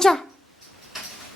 Lęcia!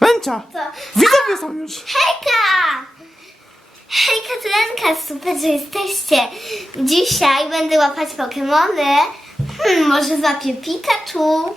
Lęcia! Co? Widzowie są już! Hejka! Hejka, Tulenka, super, że jesteście. Dzisiaj będę łapać Pokemony. Hmm, może złapię Pikachu.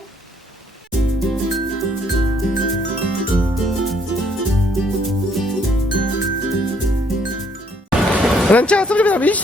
Lęcia, co będziemy robić?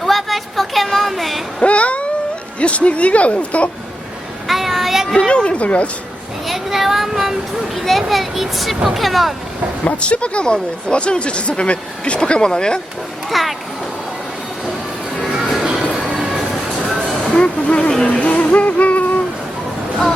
Łapać Pokemony. A, jeszcze nigdy nie grałem w to. A ja, ja, Ja nie umiem to grać. Ja grałam, mam drugi level i trzy Pokemony. Ma trzy Pokemony. Zobaczymy, czy jeszcze zrobimy jakiegoś Pokemona, nie? Tak. O,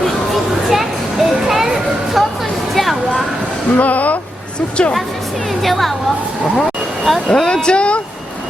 widzicie? Ten, to coś działa. No, subcio. A wcześniej nie działało. Aha. Okej. Lęcia,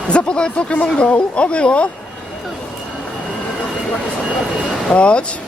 zapodaj Pokemon Go. O, było. Chodź.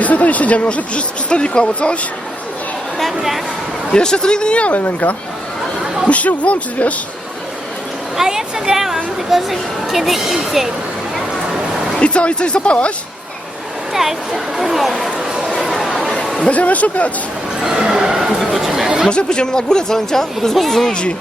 I tutaj siedziemy, może przy, przy stoliku albo coś. Dobra. Jeszcze to nigdy nie miałem, Lęka. Musisz się włączyć, wiesz. A ja przegrałam, tylko że kiedy indziej. I co, i coś zapałaś? Tak, Pokemony. Będziemy szukać. Może pójdziemy na górę, co Lęcia? Bo to jest bardzo dużo ludzi.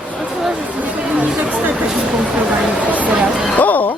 O,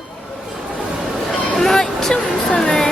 No i czemu są y,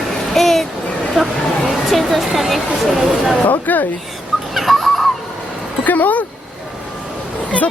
po, czy to tam jak to się nazywało? okej. Pokemon? Za...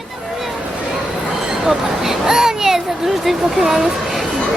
Popatrz. O nie, za dużo tych Pokemonów.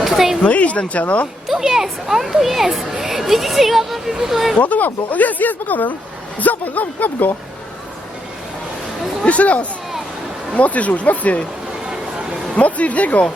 Tutaj No widzę. idź, Lęcia, no. Tu jest, on tu jest. Widzicie, łapę w ogóle. Ładu, łap go. O, jest, jest Pokemon. Zobacz, łap, łap go. Jeszcze raz. Mocniej rzuć, mocniej. Mocniej w niego.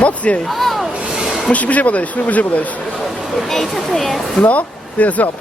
Mocniej. O! Musi bliżej podejść, bliżej podejść. Ej, co to jest? No, jest, złap.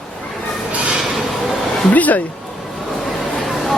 Bliżej.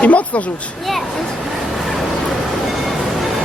I mocno rzuć. Nie, jest...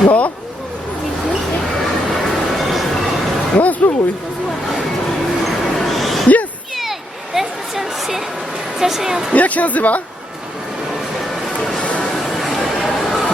No. No, spróbuj. Jest. Nie! Teraz to się... Zaczynają... Jak się nazywa?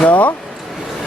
No.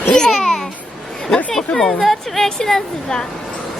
Nie! Jest Okej, okay, zobaczymy jak się nazywa.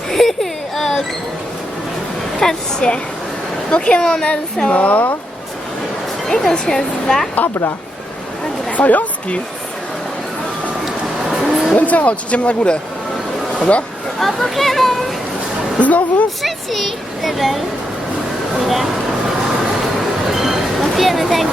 ok. Patrzcie. Pokemona zostało. No. Jak on się nazywa? Abra. Dobra. Fajowski. Ręce, chodź, idziemy na górę. Dobra? O, Pokemon! Znowu? Trzeci level. Dobra. Łapiemy tego.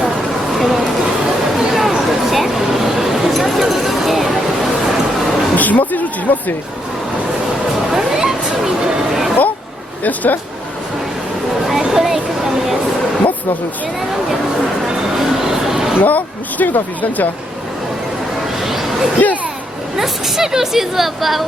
Widzicie? Widzicie? Musisz mocniej rzucić, mocniej. Jeszcze? Ale kolejka tam jest. Mocno rzuć. Ja na lubię. No, musisz tego trafić, ręcia. Jest! Na skrzydło się złapał.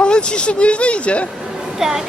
Ale ci się nieźle idzie. Tak.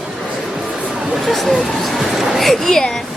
Je.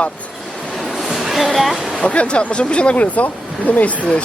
Zubat. Dobra. Okej, ręcia, może pójdziemy na górę, co? Do miejsca gdzieś.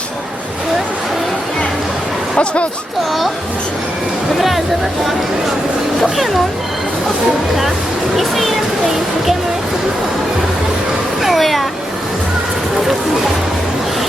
Chodź, chodź. To. Dobra, zobacz. Pokémon. Okulka. Jeszcze jeden tutaj jest Pokémon. O ja.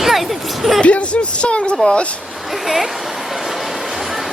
No i tak Pierwszym strzałem go zabałaś. Mhm.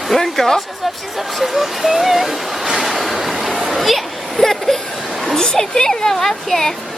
Ręka. Się, złap się. Nie! Dzisiaj ty na łapie.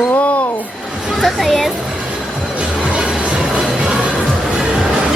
Wow. Co to jest?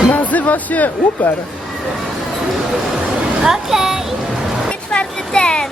Nazywa się Whooper. Okej. Czwarty ten.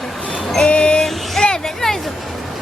Yy, level. No i zrób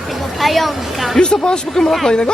tego pająka. Już zabałaś Pokemona kolejnego?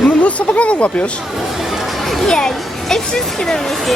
No mnóstwo Pokemonów łapiesz. Jej. Ej, wszystkie do mnie.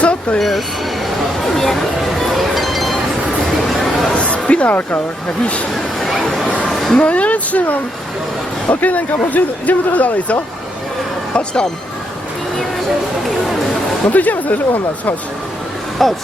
Co to jest? Nie wiem. Spinalka jakiś. No nie wytrzymam. Okej, Lenka, może idziemy trochę dalej, co? Chodź tam. No to idziemy sobie oglądać, chodź. Chodź.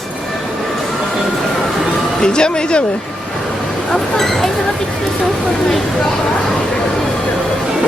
Idziemy, idziemy.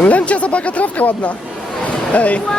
Lęcia, zobacz, jaka trawka ładna. Ej, Wow.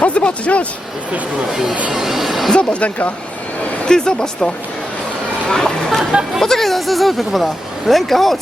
chodź zobaczyć, chodź. Zobacz, Lenka. Ty zobacz to. Poczekaj, zaraz zaraz zobacz Pokemona. Lenka, chodź.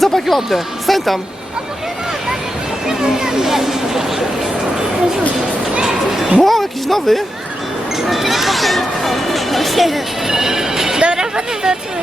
Zobacz jakie ładne. Stań tam. Pokemon, Pokemon Wow, jakiś nowy. No Pokemon. Dobra, potem zobaczymy.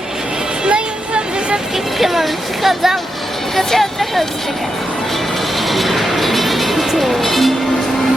No i naprawdę rzadkie Pokemony przychodzą, tylko trzeba trochę odczekać.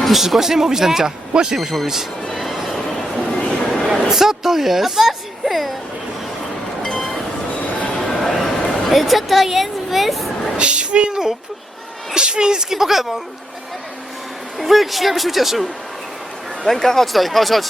Musisz głośniej mówić, Lencia. Głośniej musisz mówić. Co to O jest? Boże! Co to jest wys? Świnub. Świński Pokemon. Wujek świnia by się ucieszył. Lenka, chodź tutaj, chodź, chodź.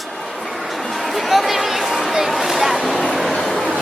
Mogę mieć tutaj.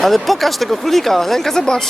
Ale pokaż tego królika. Lenka, zobacz.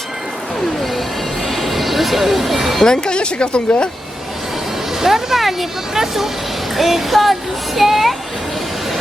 Lenka, jak się gra w tą grę? Normalnie, po prostu y, chodzi się,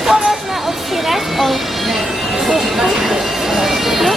to można otwierać. O. No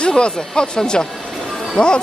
ja zaprowadzę. Chodź, Lencia. No chodź.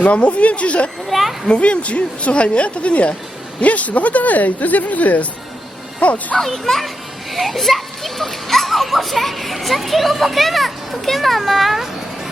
No mówiłem ci, że... Dobra? Mówiłem ci, słuchaj mnie, to ty nie. Jeszcze, no chodź dalej, to jest, ja wiem, że to jest. Chodź. Oj, mam rzadki Pokemon. O Boże, rzadkiego Pokemon. Pokemon mam.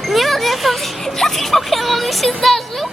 Nie mogę powiedzieć, rzadki Pokemon mi się zdarzył.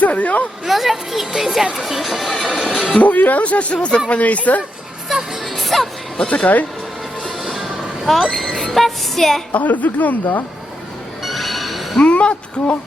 Serio? No rzadki, to jest rzadki. Mówiłem, że ja się wchodzę w fajne miejsce. Stop, stop. Poczekaj. Ok, patrzcie. Ale wygląda. Matko,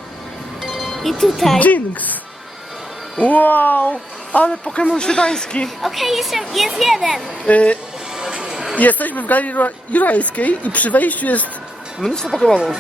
I tutaj. Jinx. Wow, ale Pokémon świetański. Okej, jeszcze jest jeden. Y, jesteśmy w galerii Jura- jurajskiej i przy wejściu jest mnóstwo Pokémonów.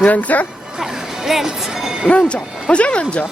Ręka? Tak, ręce. Ręcza. Powiedziałem Ręcza.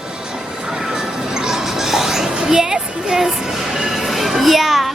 Jest i teraz ja.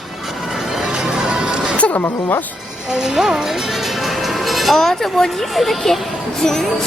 Co tam masz? O, no. o to było dziwne takie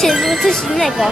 czy było coś innego.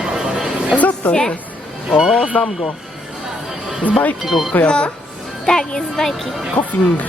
Co to jest? O, znam go. Z bajki go No, kojarzę. tak, jest z bajki. Koffing.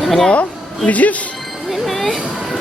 Dobra, No, widzisz? będziemy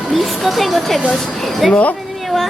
blisko tego czegoś. Za No. no. będę miała...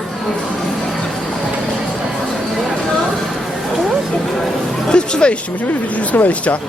To jest przy wejściu, musimy być blisko wejścia.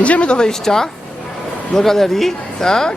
Idziemy do wejścia, do galerii, tak?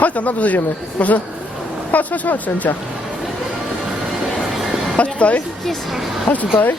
Chodź tam, na dół zejdziemy. Może... Chodź, chodź, chodź, Lęcia. Chodź tutaj, chodź tutaj.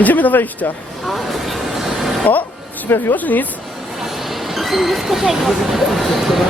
Idziemy do wejścia. O, się pojawiło, czy nic?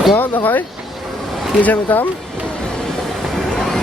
No, dawaj. Jedziemy tam.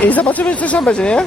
I zobaczymy, co tam będzie, nie?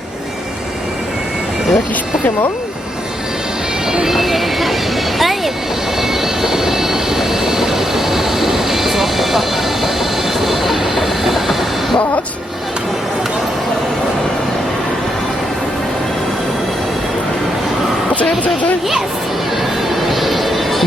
Jakiś Pokémon? Ale nie. No, chodź. Poczekaj, poczekaj, poczekaj. Jest!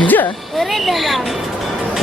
Gdzie? Rybę mam.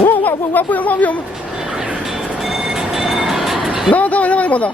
Wow, wow, łapują, łapią. No, dawaj, dawaj, woda.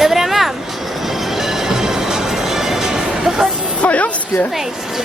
Dobra, mam. Fajowskie. wejściu.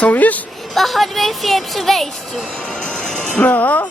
Co mówisz? Pochodźmy się przy wejściu. No.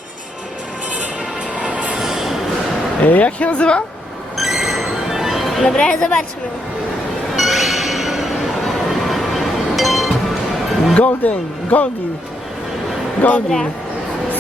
E, Jak się nazywa? Dobra, zobaczmy. Golden, Goldie. Goldie. Dobra.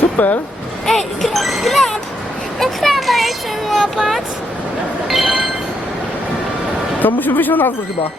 Super. Ej, krab, krab! No kraba chcę złapać. To musimy wyjść na dwór chyba.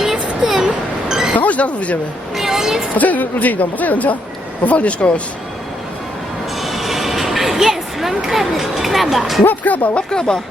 On jest w tym. No chodź na dwór wyjdziemy. Nie, on jest w Poczekaj, ludzie idą, poczekaj, Lęcia. Bo walniesz kogoś. Jest, mam kraby, kraba. Łap kraba, łap kraba.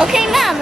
Okej, mam.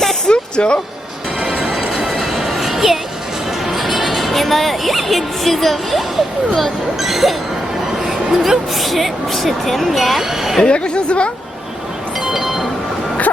Subcio. Jej. Nie no, ja nie się dobrze Był przy, przy tym, nie? Jak on się nazywa?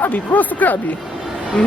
Krabi, po prostu krabi.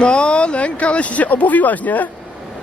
No, Lęka, ale się, się obawiłaś, nie?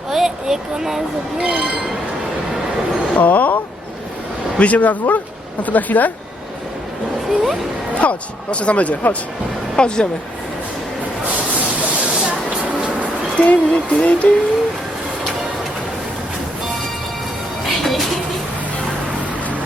O, ja- jak ona zrobiła. O. Wyjdziemy na dwór? Na to na chwilę? Chwilę? Chodź, proszę tam będzie, chodź. Chodź, idziemy.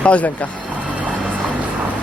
Chodź Lenka.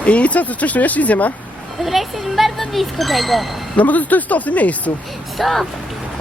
I co, ty coś tu jeszcze nic nie ma? Dobra, jesteśmy bardzo blisko tego. No bo to, to jest to w tym miejscu. Stop!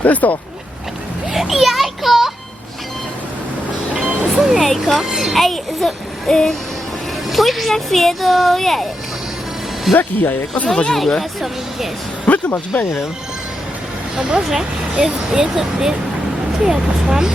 To jest to. Jajko! To są jajko. Ej, z, y, pójdź na chwilę do jajek. Do jakich jajek? O co No chodzi w ogóle? jajka są gdzieś. Wytłumacz, bo ja nie wiem. O Boże, jest, jest, jest, tu ja poszłam.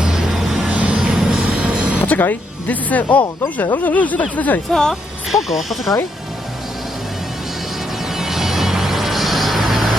Poczekaj. This is a... O, dobrze, dobrze, dobrze, czytaj, czytaj, czytaj. Co? Spoko, poczekaj.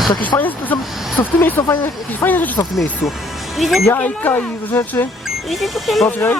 To jakieś fajne, to są, są w tym miejscu fajne, jakieś fajne rzeczy są w tym miejscu. Widzę Jajka Pokemona. i rzeczy. Widzę Pokemona. Poczekaj.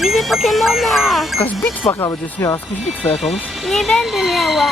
Widzę Pokemona. Jakaś bitwa nawet jest miała, jakąś bitwę jakąś. Nie będę miała.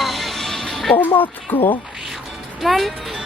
O matko. Mam...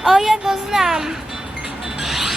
O, ja go znam.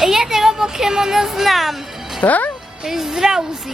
Ja tego Pokemona znam. Tak? To jest Drowsy.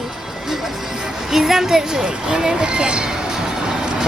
I znam też inne takie...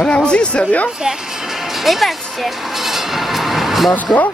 Rauzi, serio? Proszę. No i patrzcie. Masz go?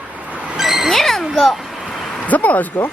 Nie mam go. Zapalać go.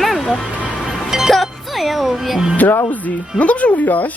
Mam go. To co ja mówię? Drowsy. No dobrze mówiłaś.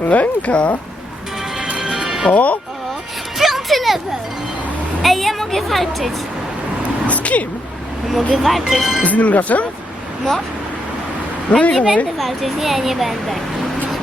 Lenka. O, O, piąty level. Ej, ja mogę walczyć. z kim? Mogę walczyć. Z innym graczem? No, No ale nie gadaj. będę walczyć. Nie, nie będę.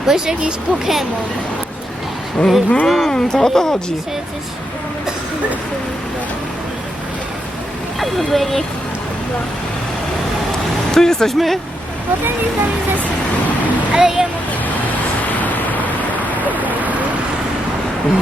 Bo jeszcze jakiś Pokémon. Mhm, to o to chodzi. Coś... A w ogóle nie... Tu jesteśmy. Potem jest tam też... Ale ja mogę...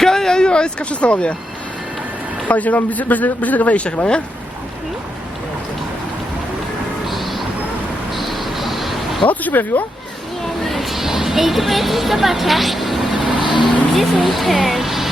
Galeria Jurajska w Przesnowie. Fajnie, tam będzie, będzie, tego wejścia chyba, nie? O, co się pojawiło? Nie, nie. Ej, tylko ja coś zobaczę. Gdzie są te...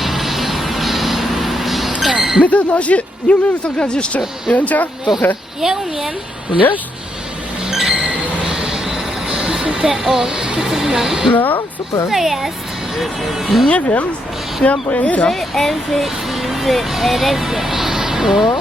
To. My to na razie nie umiemy to grać jeszcze. Lencia? Trochę. Ja umiem. Umiesz? To te... O, to co znam. No, super. Co jest? Nie wiem. Nie mam Ry, pojęcia. Ewy i wy, rewie. O,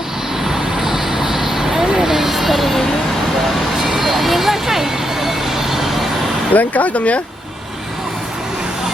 Ale nie wiem, skoro nie Nie włączaj. Lenka, chodź do mnie.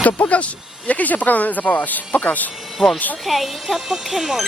To pokaż, jakie się Pokémon zapałaś? Pokaż, włącz. Okej, to Pokémon.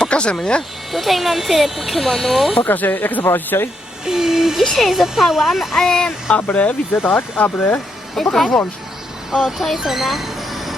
Pokażemy, nie? Tutaj mam tyle Pokémonów. Pokaż, jakie zapałaś dzisiaj. Mm, dzisiaj zapałam, ale... Abre, widzę, tak? Abre. No Tak. pokaż, włącz. O, to jest ona.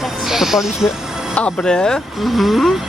Patrzcie. Zapaliśmy Abre. Mhm.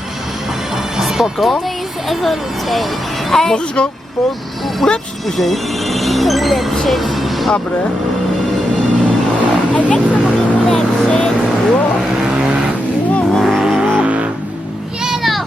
Spoko. To jest ewolucja jej. Ale Możesz go po, u, ulepszyć później. to ulepszyć. Abre. Ale jak to mogę ulepszyć? Ło. Ło, ło, ło, ło. Nie no!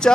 Co?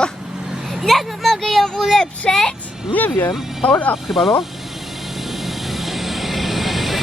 Jak mogę ją ulepszyć? Nie wiem. Power up chyba, no.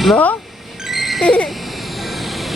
No,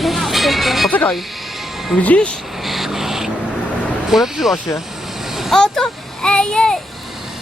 No poczekaj. Widzisz? Ulepszyła się. O to... Ej, ej.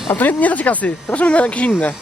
A to nie, nie dać kasy. Zobaczymy na jakieś inne.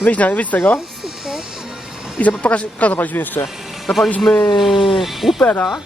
Wyjdź, na, wyjdź z tego. Super. I zap- pokaż, zapaliśmy jeszcze. Zapaliśmy Upera.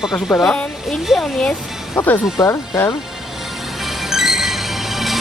Pokaż Upera. Ten, i gdzie on jest? Co to jest Uper? Ten.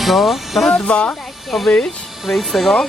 No, nawet No, dwa. takie. To wyjdź. Wyjdź z tego.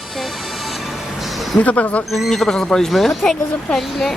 Nie to perza, nie, nie to perza zapaliśmy. Do tego zapalimy.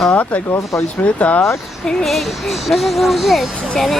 A, tego zapaliśmy, tak. Można go ulepszyć, ale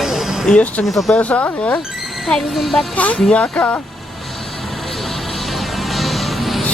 nie. I jeszcze nie to perza, nie? Tak, zumbata. Świniaka.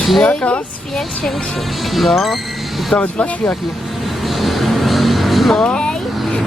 Świniaka. Jest świniak. No. I nawet dwa Świniak. świniaki. No. Okej.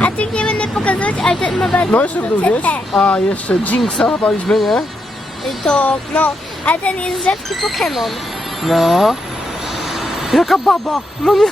A tych nie będę pokazywać, ale ten ma bardzo No jeszcze dużo. A, jeszcze Jinxa zapaliśmy, nie? To, no, ale ten jest rzadki Pokémon. No. Jaka baba! No nie,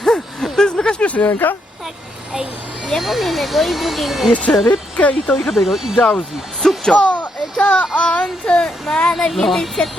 to jest mega śmieszne, Janka. Tak, ej, ja mam jednego i drugiego. Jeszcze rybkę i to i tego, i Drowsy. Subcio. O, to on to ma najwięcej CP.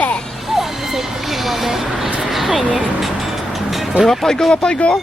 To ładne są Pokémony. Fajnie. Łapaj go, łapaj go.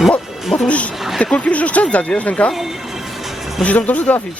Bo, bo tu musisz, te kulki musisz oszczędzać, wiesz, Lenka? Musisz dobrze, dobrze trafić.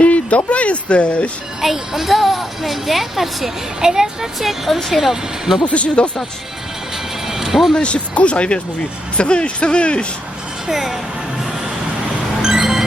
I dobra jesteś. Ej, on to będzie, patrzcie. Ej, teraz patrzcie jak on się robi. No bo chcesz się dostać. On się wkurza i wiesz, mówi, chcę wyjść, chcę wyjść. Hmm.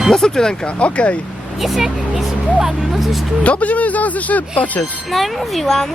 No subcie Lenka, okej. Jeszcze, jeszcze połam, bo coś tu... To będziemy zaraz jeszcze patrzeć. No i mówiłam.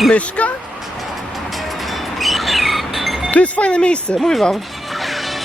Myszka? Tu jest fajne miejsce, mówię wam.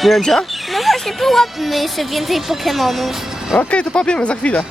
Nie? No właśnie, połapmy jeszcze więcej Pokemonów. Okej, to papiemy za chwilę.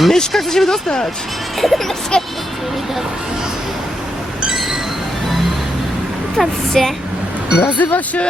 Myszka chce się wydostać. Patrzcie. Nazywa się...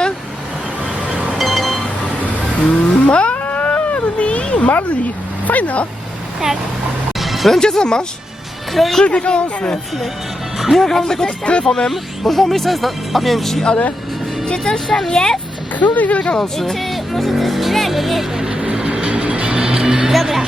Marli. Marli. Fajna. Tak. Będzie co masz? Królik Królik wielkanocny. Nie nagram tego telefonem, bo dwa miejsca jest na pamięci, ale... Czy coś tam jest? Królik I wielkanocny. czy może coś innego? Nie wiem. Dobra.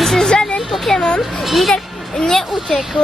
Jeśli żaden Pokémon mi tak nie uciekł,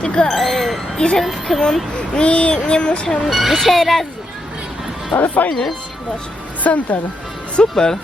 tylko i żaden Pokémon mi nie musiał jeszcze raz. Ale fajny. Boże. Center. Super.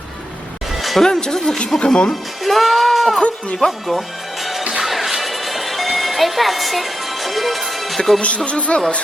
Lęcia, to jest jakiś Pokémon? No! Okrutny, łap go. Ej, patrzcie. Tylko musisz dobrze go zlewać.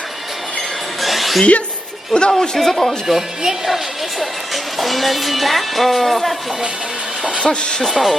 Jest! Udało się, zapałaś go. Jego, jak się nazywa? O. Złapię go. Coś się stało.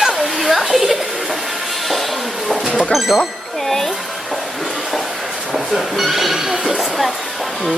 No, miło. Pokaż go. Okej. Muszę spać.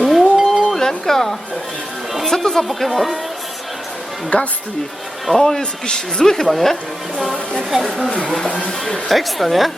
Uuu, Lenka. Co to za Pokémon? Gastly. O, jest jakiś zły chyba, nie? No, na pewno. Ekstra, nie?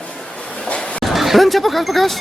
Lęcia, pokaż, pokaż.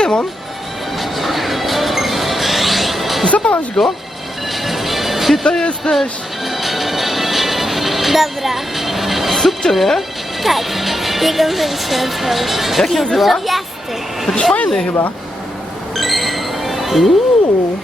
Pokémon. Zapałaś go. Ty to jesteś. Dobra. Subcio, nie? Tak. Jego bym się nazywał. Jak się nazywa? Jasny. Jakiś fajny chyba. Uuu.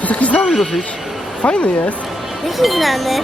To taki znany dosyć. Fajny jest. Jaki znany?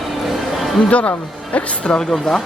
Nidoran. Ekstra wygląda.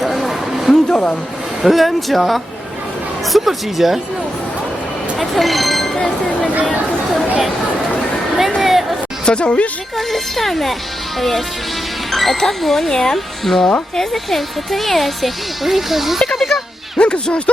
Donald. Nidoran. Lęcia. Super ci idzie. I znów. Teraz też będę miał powtórkę. Będę Co cię mówisz? wykorzystane. To jest. A to było, nie? No. Teraz zakręcę, to nie da się wykorzystać. Pika, pika. Lęka, słyszałaś to?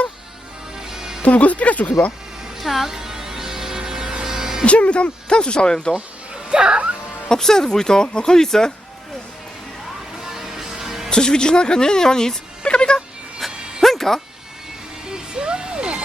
To był głos Pikachu chyba. Tak. Idziemy tam. Tam słyszałem to. Tam? Obserwuj to. Okolice. Coś widzisz na ekranie? Nie ma nic. Pika, pika. Lęka.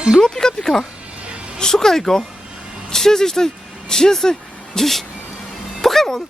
Było pika, pika. Szukaj go. Gdzie jest gdzieś tutaj? Gdzie jest tutaj? Gdzieś. Pokémon.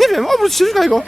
Nie wiem, obróć się, szukaj go.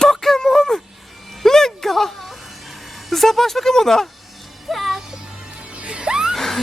Pokémon! Lęka! Zapaść Pokémona! Tak.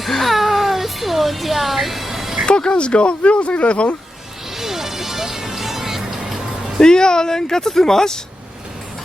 O, słodziak. Pokaż go, wyłącz ten telefon. Ja, Lenka, co ty masz?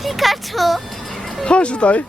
Pikachu. Chodź tutaj.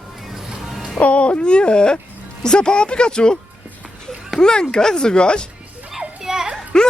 O nie! Zapała Pikachu! To zrobiłaś? Wiem. No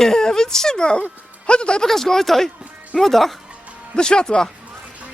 nie, wytrzymam! Chodź tutaj, pokaż go, chodź tutaj! Młoda, do światła!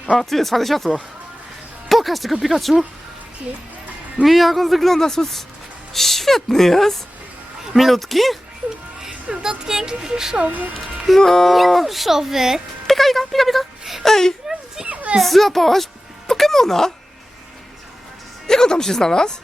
A, tu jest fajne światło. Pokaż tego Pikachu! Nie, jak on wygląda, sus- świetny jest! Milutki? Dotknięty pluszowy. No! Pluszowy. Pika, pika, pika, pika! Ej, Prawdziwy. złapałaś Pokemona! Jak on tam się znalazł?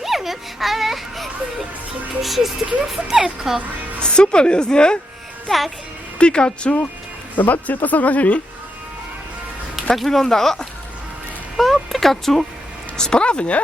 Nie wiem, ale takie na futerko. Super jest, nie? Tak. Pikachu. Zobaczcie, to są na ziemi. Tak wygląda. O, o Pikachu. Sprawy, nie?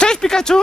Cześć Pikachu.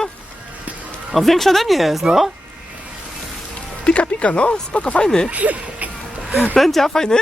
O, większy ode mnie jest, no. Pika, pika, no. Spoko, fajny. Lęcia, fajny?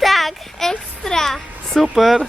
Tak, ekstra. Super.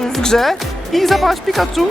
W, grze i zabałaś Pikachu.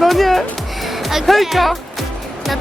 No nie. Hejka!